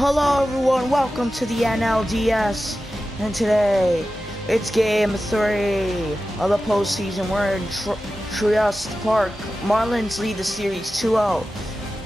Hello everyone, welcome to the NLDS. And today, it's game three of the postseason. We're in Tr Truist Park. Marlins lead the series 2-0.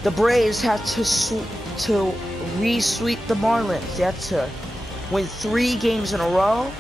The Braves have to to re-sweep the Marlins. They have to win three games in a row,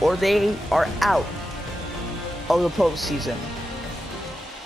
or they are out of the postseason.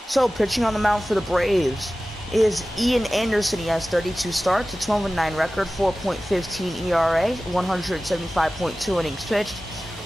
So, pitching on the mound for the Braves is Ian Anderson. He has 32 starts, a 12 9 record, 4.15 ERA, 175.2 innings pitched,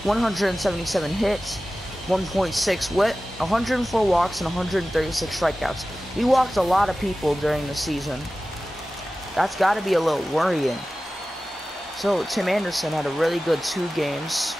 177 hits, 1.6 whip, 104 walks, and 136 strikeouts. He walked a lot of people during the season. That's got to be a little worrying. So, Tim Anderson had a really good two games.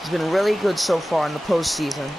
He's been really good so far in the postseason.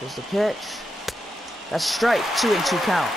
Here's the pitch. That's strike. Two and two count.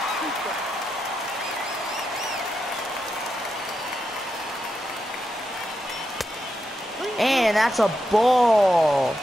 And that's a ball.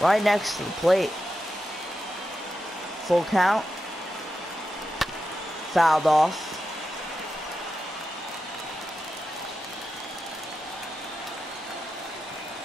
Right next to the plate. Full count. Fouled off.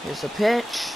Here's the pitch.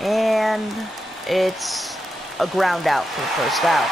And it's a ground out for the first out.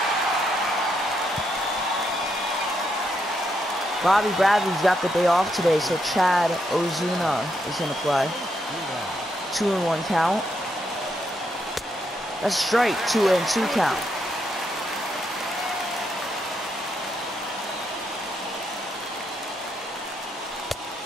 Bobby Bradley's got the day off today, so Chad Ozuna is going to play. Two and one count. That's strike, two and two count.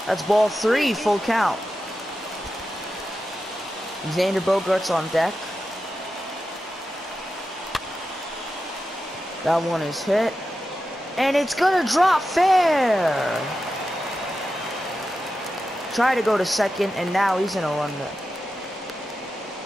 That's ball three, full count. Xander Bogaerts on deck. That one is hit. And it's gonna drop fair. Try to go to second, and now he's gonna run the.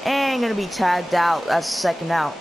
And gonna be tagged out. That's second out.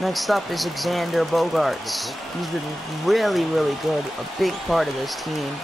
Next up is Xander Bogaerts. He's been really, really good. A big part of this team.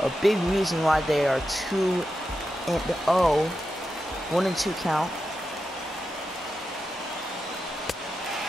A big reason why they are 2 and 0. 1 and 2 count.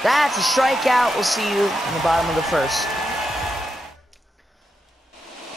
That's a strikeout. We'll see you in the bottom of the first.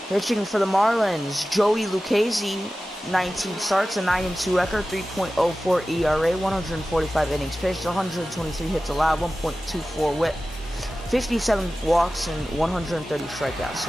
Pitching for the Marlins, Joey Lucchesi, 19 starts, a 9 2 record, 3.04 ERA, 145 innings pitched, 123 hits allowed, 1.24 whip, 57 walks, and 130 strikeouts.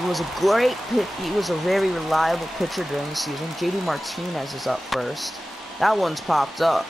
He was a great. He was a very reliable pitcher during the season. JD Martinez is up first. That one's popped up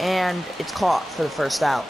and it's caught for the first out.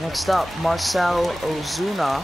Next up, Marcel Ozuna.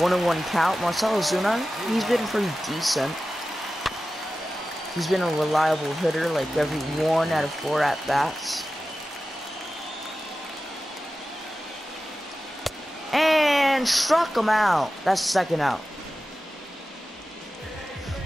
One and one count. Marcel Ozuna, he's been pretty decent. He's been a reliable hitter, like every one out of four at bats. And struck him out. That's second out.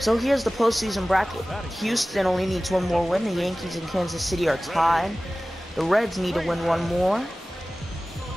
So here's the postseason bracket. Houston only needs one more win. The Yankees and Kansas City are tied. The Reds need to win one more.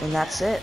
And that's it.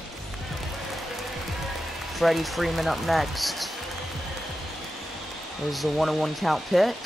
Freddie Freeman up next. There's the one one count pitch.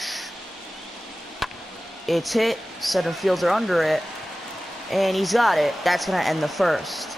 It's hit. Center fields are under it. And he's got it. That's going to end the first.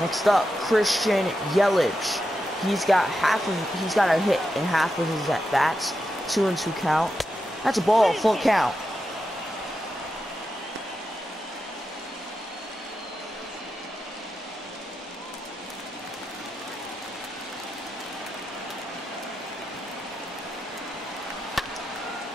Next up, Christian Yelich. He's got half of he's got a hit in half of his at bats. Two and two count. That's a ball, full count.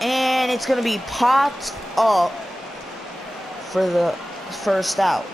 And it's gonna be popped up for the first out.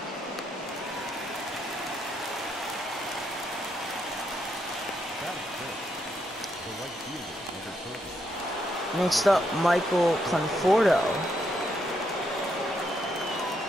Next up, Michael Conforto.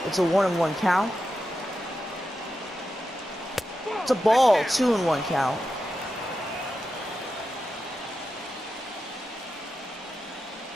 It's a one and one count. It's a ball, two and one count.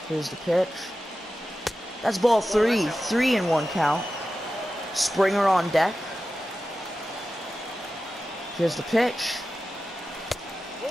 Here's the pitch. That's ball three, three and one count. Springer on deck. Here's the pitch.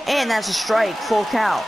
And that's a strike, full count.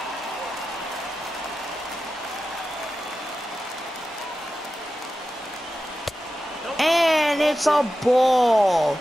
It's a ball.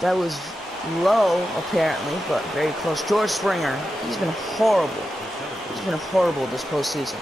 That was low, apparently, but very close. George Springer, he's been horrible. He's been horrible this postseason.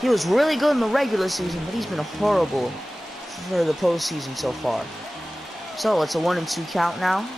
He was really good in the regular season, but he's been horrible for the postseason so far. So it's a one and two count now.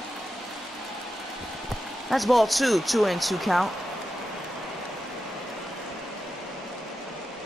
That's ball two, two and two count.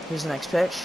Here's the next pitch.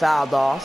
Fouled off.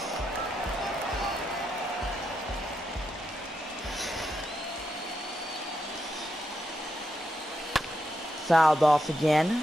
Fouled off again.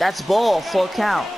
That's ball, full count.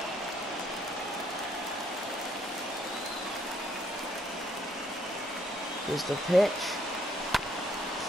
Here's the pitch.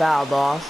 Fouled off.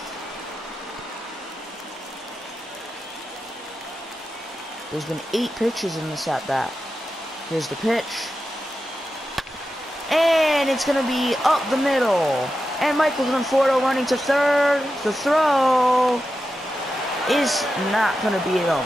There's been eight pitches in this at bat. Here's the pitch. And it's going to be up the middle. And Michael Conforto running to third. The throw is not going to be him.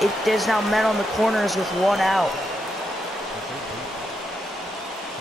It, there's now men on the corners with one out.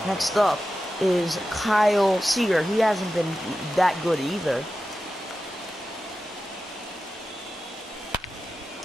Next up is Kyle Seager. He hasn't been that good either.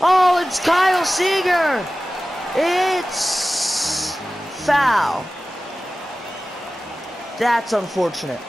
Oh, it's Kyle Seager! It's Foul. That's unfortunate.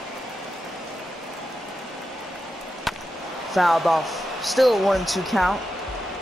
Fouled off. Still a 1-2 count.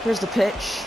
Here's the pitch.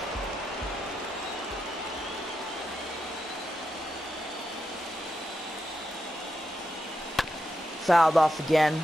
Fouled off again.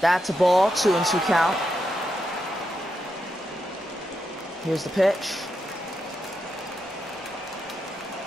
That's a ball, two and two count. Here's the pitch.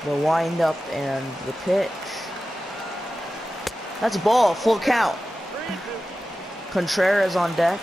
The wind up and the pitch. That's a ball, full count. Contreras on deck.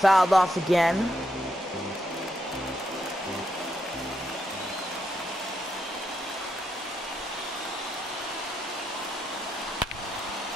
Fouled off again.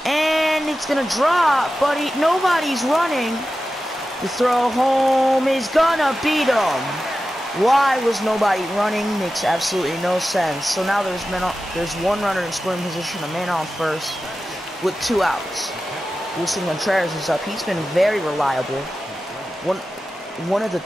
And it's gonna drop, but he, nobody's running. The throw home is gonna beat him. Why was nobody running? Makes absolutely no sense. So now there's men on, there's one runner in scoring position, a man on first, with two outs. Willson Contreras is up. He's been very reliable. One one of the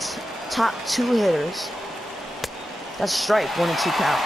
top two hitters. That's strike, one and two count.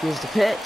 Here's the pitch.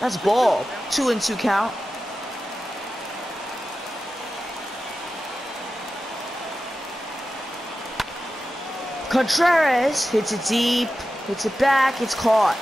That's ball. Two and two count. Contreras hits it deep, hits it back, it's caught.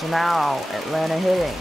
So now, Atlanta hitting.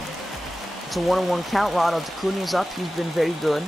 It's a one-on-one count. Ronald Acuna's up. He's been very good.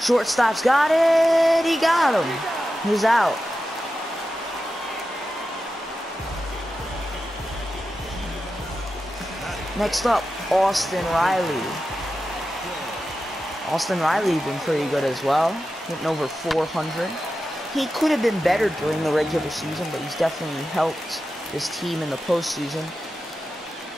Shortstop's got it. He got him. He's out. Next up, Austin Riley. Austin Riley been pretty good as well. Hitting over 400. He could have been better during the regular season, but he's definitely helped his team in the postseason.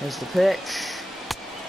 Here's the pitch.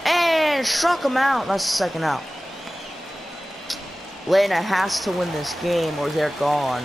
And struck him out. That's the second out. Atlanta has to win this game or they're gone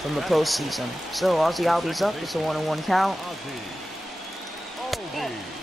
from the postseason. So Ozzy Albies up. It's a one and one count.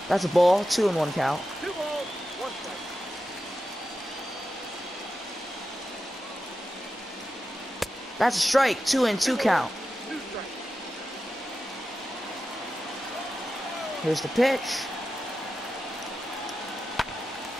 That's a ball. Two and one count. That's a strike. Two and two count. Here's the pitch.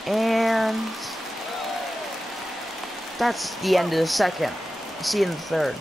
And that's the end of the second. See you in the third.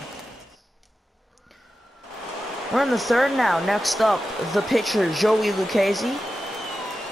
We're in the third now. Next up, the pitcher, Joey Lucchesi.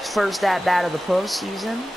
First at bat of the postseason.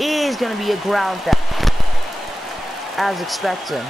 Is going to be a ground out. As expected.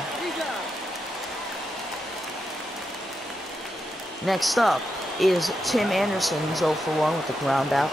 Next up is Tim Anderson. He's 0 for 1 with the ground out.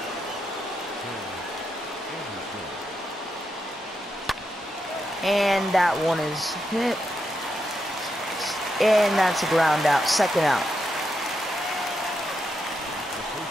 And that one is hit. And that's a ground out. Second out.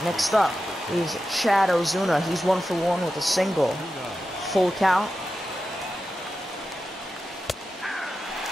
Next up is Chad Ozuna. He's one for one with a single. Full count.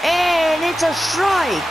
And it's a strike.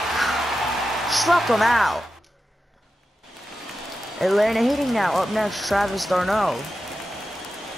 Struck him out. Atlanta hitting now. Up next, Travis d'Arnaud.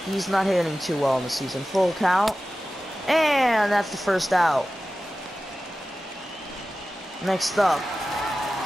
He's not hitting too well in the season. Full count. And that's the first out. Next up,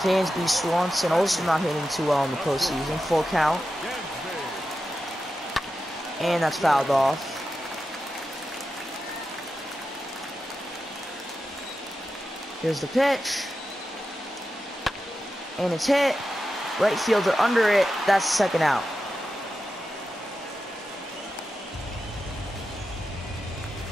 Dansby Swanson also not hitting too well in the postseason. Full count. And that's fouled off. Here's the pitch. And it's hit. Right fielder under it. That's second out.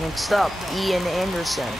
Next up, Ian Anderson.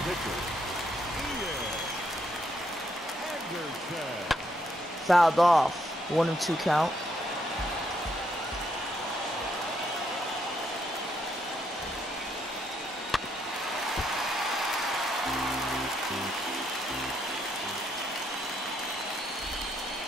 Fouled off. One and two count.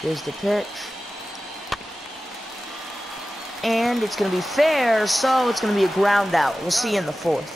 Here's the pitch. And it's going to be fair, so it's going to be a ground out. We'll see you in the fourth.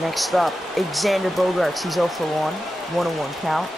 Next up, Xander Bogaerts. He's 0 for 1. 1 and 1 count.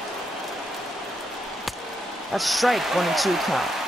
That's strike. 1 and 2 count.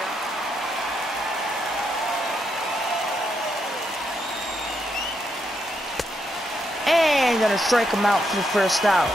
And gonna strike him out for the first out.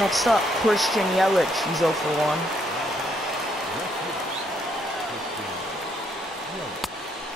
Next up, Christian Yelich. He's 0 for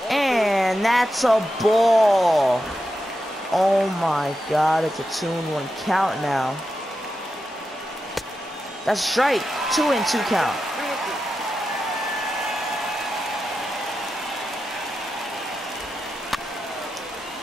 1. And that's a ball. Oh my god, it's a two and one count now. That's strike. Two and two count.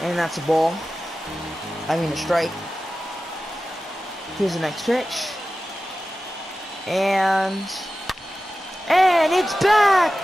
And that's a ball. I mean a strike. Here's the next pitch. And and it's back!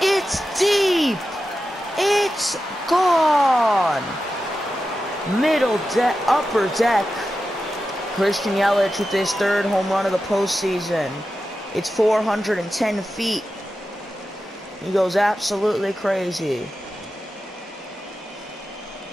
It's deep! It's gone! middle deck, upper deck. Christian Yelich with his third home run of the postseason. It's 410 feet. He goes absolutely crazy.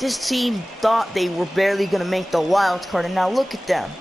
This team thought they were barely going to make the wild card, and now look at them.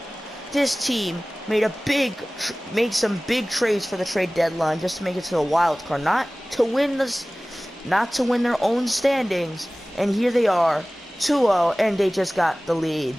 This team made a big, made some big trades for the trade deadline just to make it to the wild card, not to win this, not to win their own standings. And here they are, 2-0, and they just got the lead.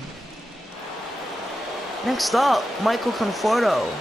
Next up, Michael Conforto.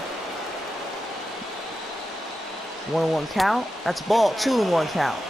1-1 count. That's ball. 2-1 count.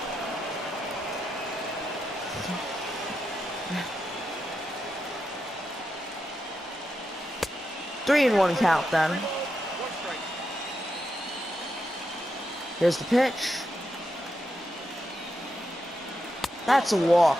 Three and one count then. Here's the pitch. That's a walk.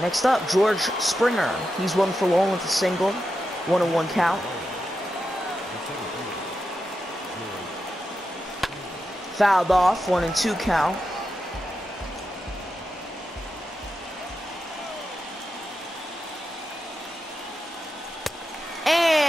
Next up, George Springer. He's one for one with a single. One and one count. Fouled off, one and two count.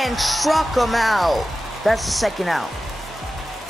And struck him out. That's the second out.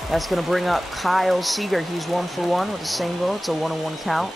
That's going to bring up Kyle Seager. He's one for one with a single. It's a one-on-one count.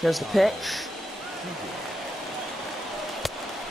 Here's the pitch.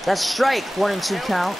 That's strike. One and two count.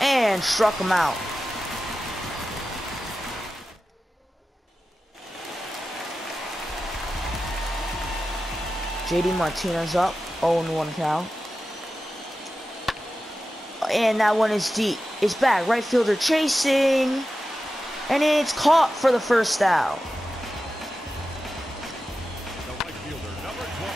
And struck him out. JD Martinez up. 0 1 count. and that one is deep. It's back. Right fielder chasing. And it's caught for the first out.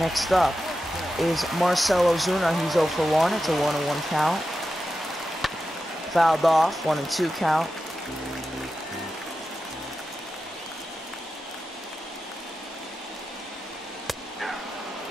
Next up is Marcelo Ozuna. He's 0 for 1. It's a 1 1 count. Fouled off. 1 and 2 count.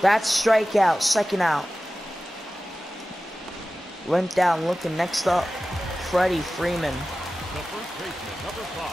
That's strikeout. Second out. Went down looking next up. Freddie Freeman.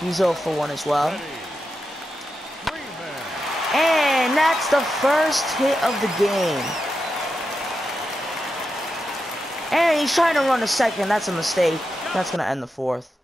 He's 0 for 1 as well. And that's the first hit of the game. And he's trying to run a second. That's a mistake. That's going to end the fourth.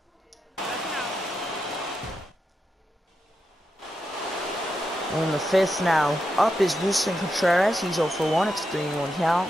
In the fifth now, up is Willson Contreras. He's 0 for 1. It's a 3-1 count.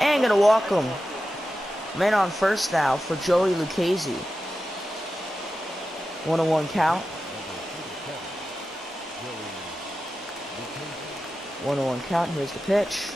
And to walk him. Man on first now for Joey Lucchesi. 101 count. 101 count. Here's the pitch.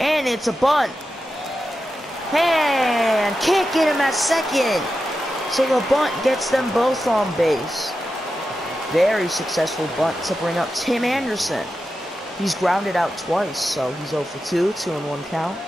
And it's a bunt. And can't get him at second. So the bunt gets them both on base. Very successful bunt to bring up Tim Anderson. He's grounded out twice, so he's 0 for 2, 2 and 1 count.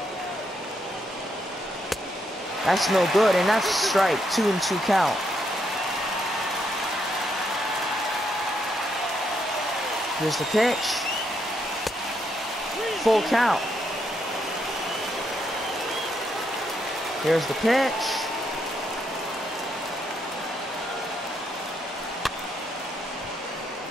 That's no good, and that's strike. Two and two count. Here's the pitch. Full count. Here's the pitch.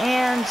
And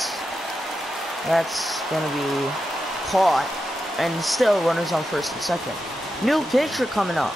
that's going to be caught and still runners on first and second. New pitcher coming up.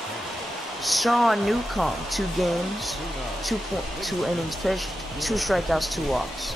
Sean Newcomb, two games, two point, two innings pitched, two strikeouts, two walks.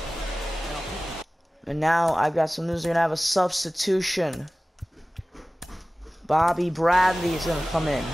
And now I've got some news. We're gonna have a substitution. Bobby Bradley is gonna come in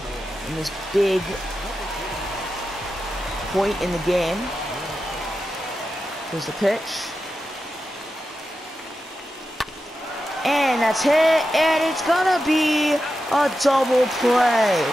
in this big point in the game. Here's the pitch. And that's hit, and it's gonna be a double play.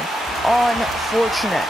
Unfortunate.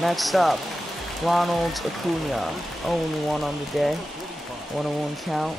Next up, Ronald Acuna. Only one on the day. One and one count.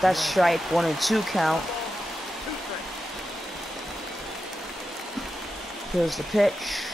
That's strike. One and two count. Here's the pitch.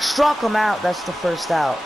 Struck him out. That's the first out.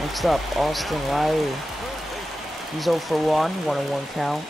Next up, Austin Riley. He's 0 for 1, 1 and 1 count.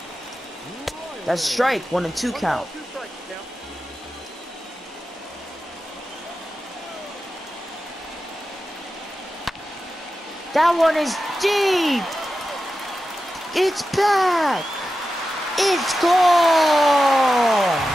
That's strike, 1 and 2 count. That one is deep! It's back! It's gone!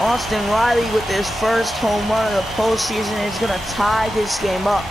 Austin Riley with his first home run of the postseason is going to tie this game up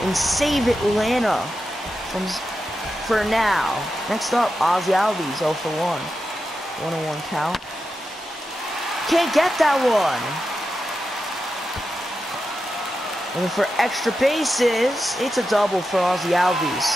and save Atlanta from for now. Next up, Ozzy Albies 0 for 1. 1 and 1 count. Can't get that one. And for extra bases, it's a double for Ozzy Albies.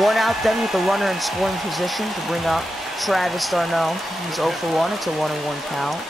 One out then with the runner in scoring position to bring up Travis d'Arnaud. He's 0 for 1. It's a 1 and 1 count.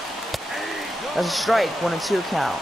That's a strike. 1 and 2 count.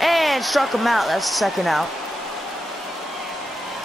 And struck him out. That's second out.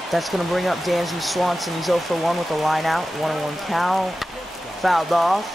That's going to bring up Dansby Swanson. He's 0 for 1 with a line out. 1 and 1 count. Fouled off.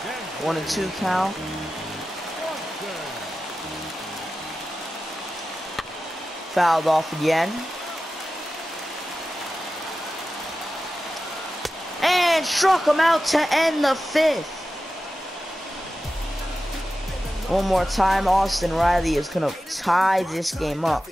1 and 2 count. Fouled off again. And struck him out to end the fifth. One more time, Austin Riley is going to tie this game up.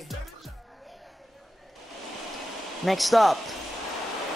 Next up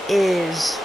is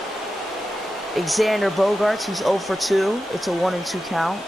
Xander Bogaerts. He's 0 for 2. It's a 1 and 2 count.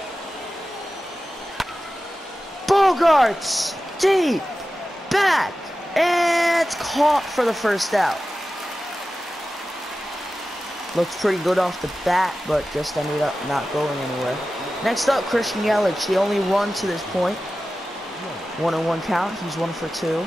Bogaerts! Deep! Back! And it's caught for the first out. Looked pretty good off the bat, but just ended up not going anywhere. Next up, Christian Yelich. The only run to this point. One and one count. He's one for two.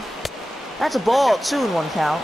That's a ball, two and one count.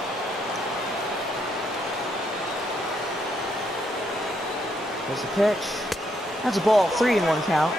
There's the pitch. That's a ball, three and one count.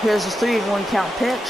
Here's a three and one count pitch.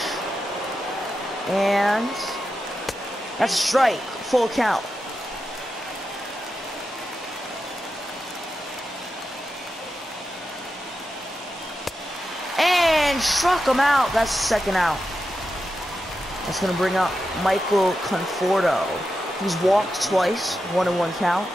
And that's a strike, full count. And struck him out. That's second out. That's going to bring up Michael Conforto. He's walked twice, one and one count.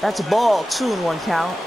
That's a ball, two and one count.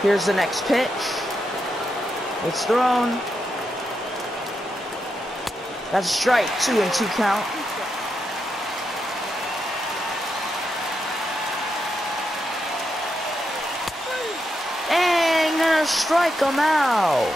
Here's the next pitch. It's thrown. That's a strike, two and two count. And gonna strike him out.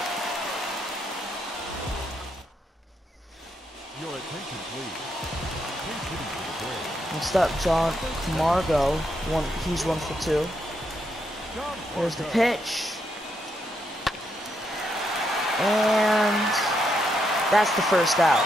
Your attention, please. Please hitting to the plate. Next up, John Camargo. One, he's one for two. There's the pitch. And that's the first out.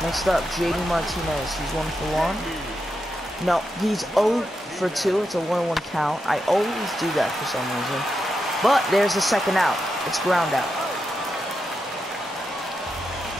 Next up, JD Martinez. He's one for one. No, he's 0 for 2. It's a 1-1 count. I always do that for some reason. But there's the second out. It's ground out.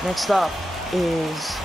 Next up is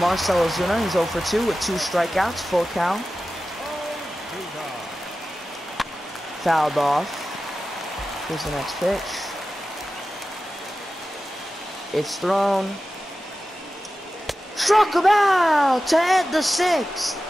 Marcel Ozuna. He's 0 for 2 with two strikeouts. Full count. Fouled off. Here's the next pitch. It's thrown. Struck him out to end the sixth.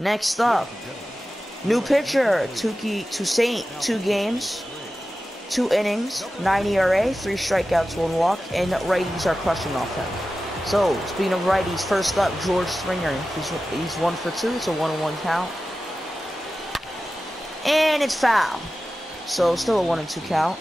Next up, new pitcher, Touki Toussaint, two games, two innings, nine ERA, three strikeouts, one walk, and righties are crushing off him. So, speaking of righties, first up, George Springer. He's, he's one for two, it's a one-on-one count. And it's foul. So, still a one and two count.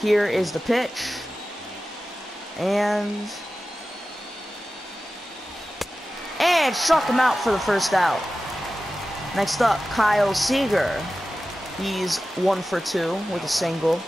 Here is the pitch. And and struck him out for the first out. Next up, Kyle Seager. He's one for two with a single.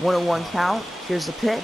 One and one count. Here's the pitch.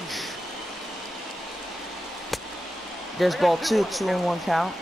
There's ball two, two and one count.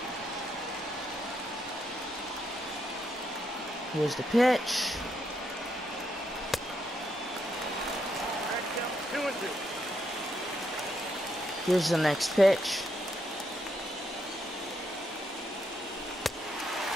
Here's the pitch. Here's the next pitch.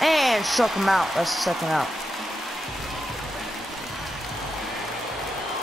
And struck him out. That's the second out.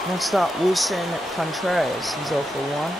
Next up, Willson Contreras. He's 0 for 1.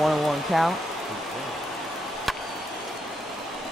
One and one count.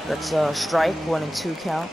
That's a uh, strike, one and two count.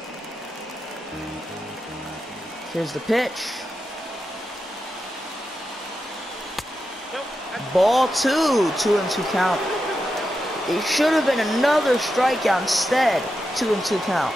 Here's the pitch. Ball two, two and two count. It should have been another strikeout instead. Two and two count.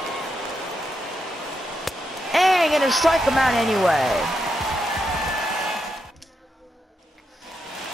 And gonna strike him out anyway.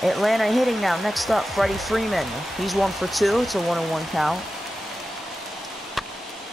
Atlanta hitting now. Next up, Freddie Freeman. He's one for two. It's a one and one count.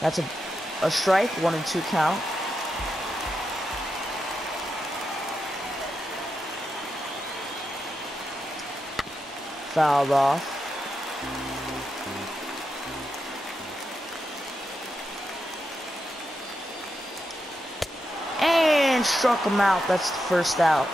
That's a, a strike, one and two count. Fouled off. And struck him out. That's the first out.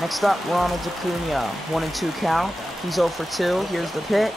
Next up, Ronald Acuna. One and two count. He's 0 for 2. Here's the pitch.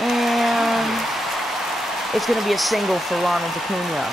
And it's going to be a single for Ronald Acuna.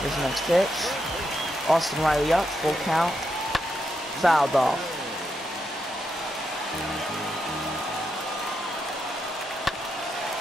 Here's the next pitch. Austin Riley up, full count. Fouled off.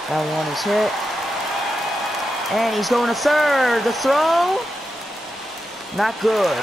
That one is hit. And he's going to third. The throw? Not good.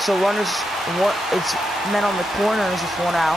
So runners, what? It's men on the corners with one out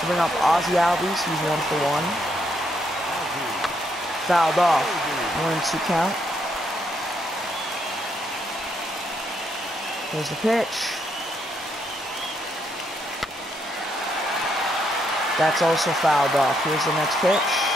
to bring up Ozzy Albies. He's one for one. Fouled off. One and two count. Here's the pitch. That's also fouled off. Here's the next pitch.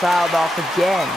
Fouled off again.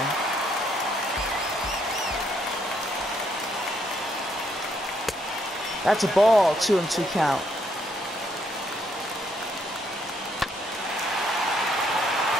That's a ball, two and two count.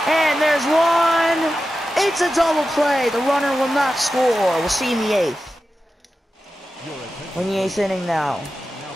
And there's one. It's a double play. The runner will not score. We'll see in the eighth. We're in the eighth inning now.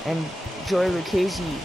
And Joey Lucchesi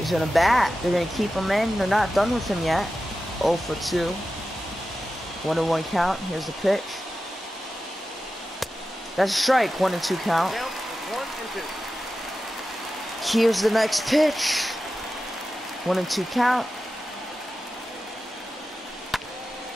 is gonna bat. They're gonna keep him in. They're not done with him yet. 0 for 2. 1 and 1 count. Here's the pitch. That's a strike. 1 and 2 count. Count one and two. Here's the next pitch. One and two count.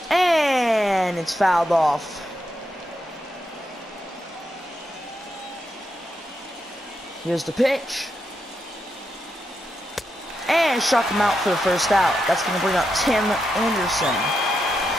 And it's fouled off. Here's the pitch. And struck him out for the first out. That's going to bring up Tim Anderson.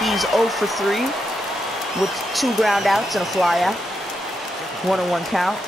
He's 0 for 3 with two ground outs and a fly out. One and one count.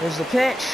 There's the pitch.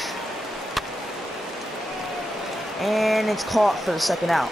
And it's caught for the second out.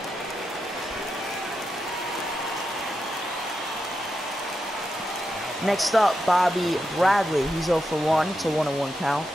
Next up, Bobby Bradley. He's 0 for 1. It's a 1 and 1 count.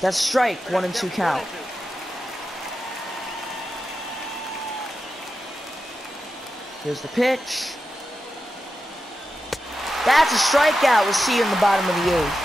That's strike. 1 and 2 count. Here's the pitch. That's a strikeout. We'll see you in the bottom of the eighth.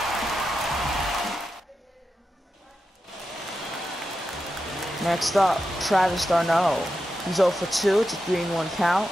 Next up, Travis d'Arnaud. He's 0 for 2. It's a 3 and 1 count.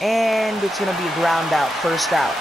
And it's going to be a ground out. First out.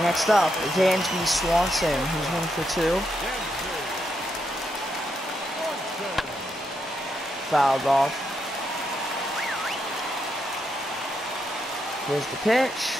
Next up, Dansby Swanson. He's 1 for 2. Fouled off. Here's the pitch.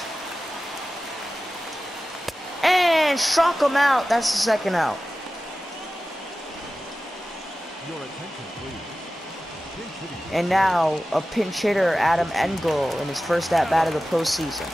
And struck him out. That's the second out. Your attention, please. And now a pinch hitter, Adam Engel, in his first at bat of the postseason.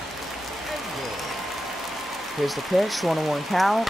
Here's the pitch, one on one count.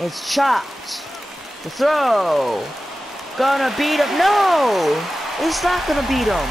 It's chopped. The throw. Gonna beat him. No! It's not gonna beat him.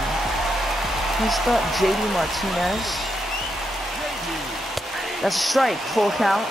Next up, JD Martinez. That's a strike, full count.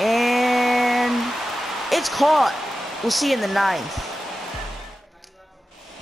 And it's caught. We'll see in the ninth.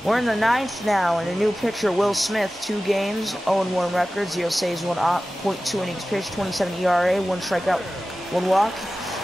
We're in the ninth now, and a new pitcher, Will Smith, two games, 0-1 record, zero saves, one op, 0.2 innings pitched, 27 ERA, one strikeout, one walk.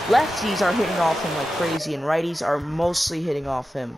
Lefties are hitting off him like crazy, and righties are mostly hitting off him.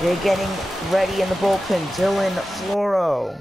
They're getting ready in the bullpen. Dylan Floro.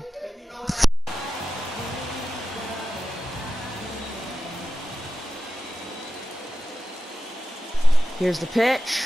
Here's the pitch.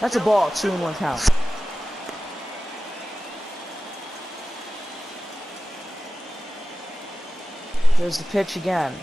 That's a ball, two and one count. Here's the pitch again.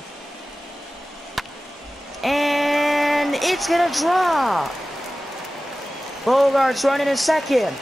And it's gonna drop. Bogaerts running a second.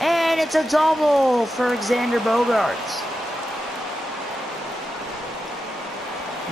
And it's a double for Xander Bogaerts.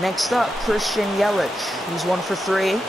Next up, Christian Yelich. He's one for three.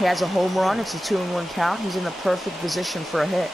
He has a home run. It's a two and one count. He's in the perfect position for a hit.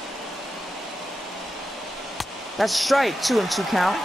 That's strike, two and two count.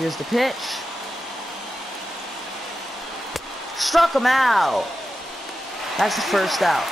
Here's the pitch. Struck him out. That's the first out.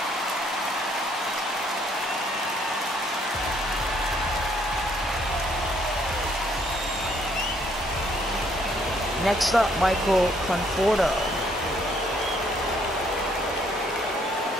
Next up, Michael Conforto.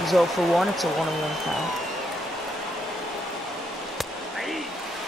He's 0 for 1. It's a 1 and 1 count.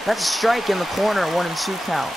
That's a strike in the corner, 1 and 2 count.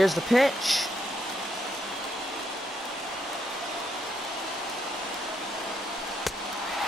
Here's the pitch.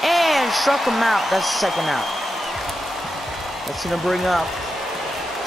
And struck him out. That's the second out. That's going to bring up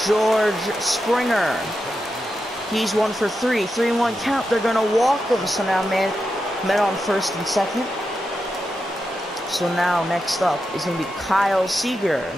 George Springer. He's one for three. Three and one count. They're going to walk him. So now man met on first and second. So now next up is going to be Kyle Seager.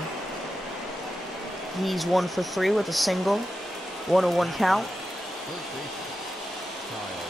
He's one for three with a single. One on one count. Baseman, Kyle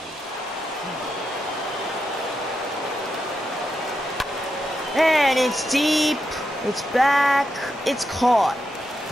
And it's deep. It's back. It's caught.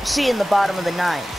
See in the bottom of the ninth.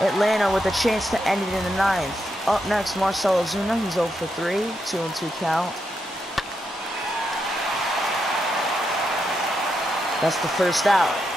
Atlanta with a chance to end it in the ninth. Up next, Marcell Ozuna. He's 0 for 3. 2 and 2 count. That's the first out.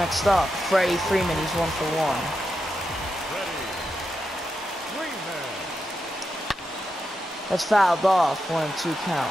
Next up, Freddie Freeman. He's 1 for 1. Freddie That's fouled off. 1 and 2 count.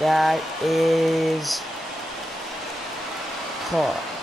That is caught.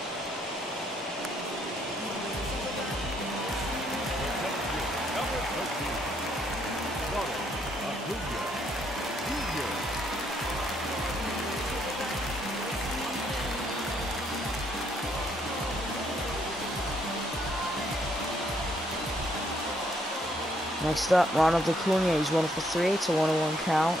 Next up, Ronald Acuna. He's one for three. It's a one-on-one count.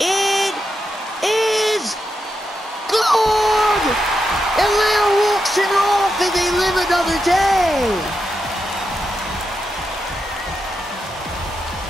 It is good. Atlanta walks it off, and they live another day.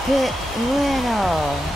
Atlanta.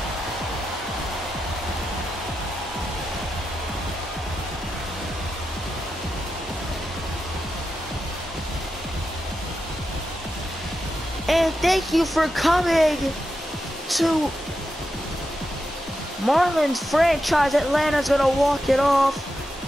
And thank you for coming to Marlins franchise. Atlanta's gonna walk it off.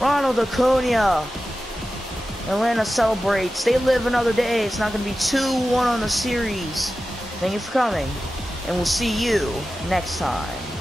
Ronald Acuna. Atlanta celebrates. They live another day. It's not gonna be 2-1 on the series. Thank you for coming. And we'll see you next time.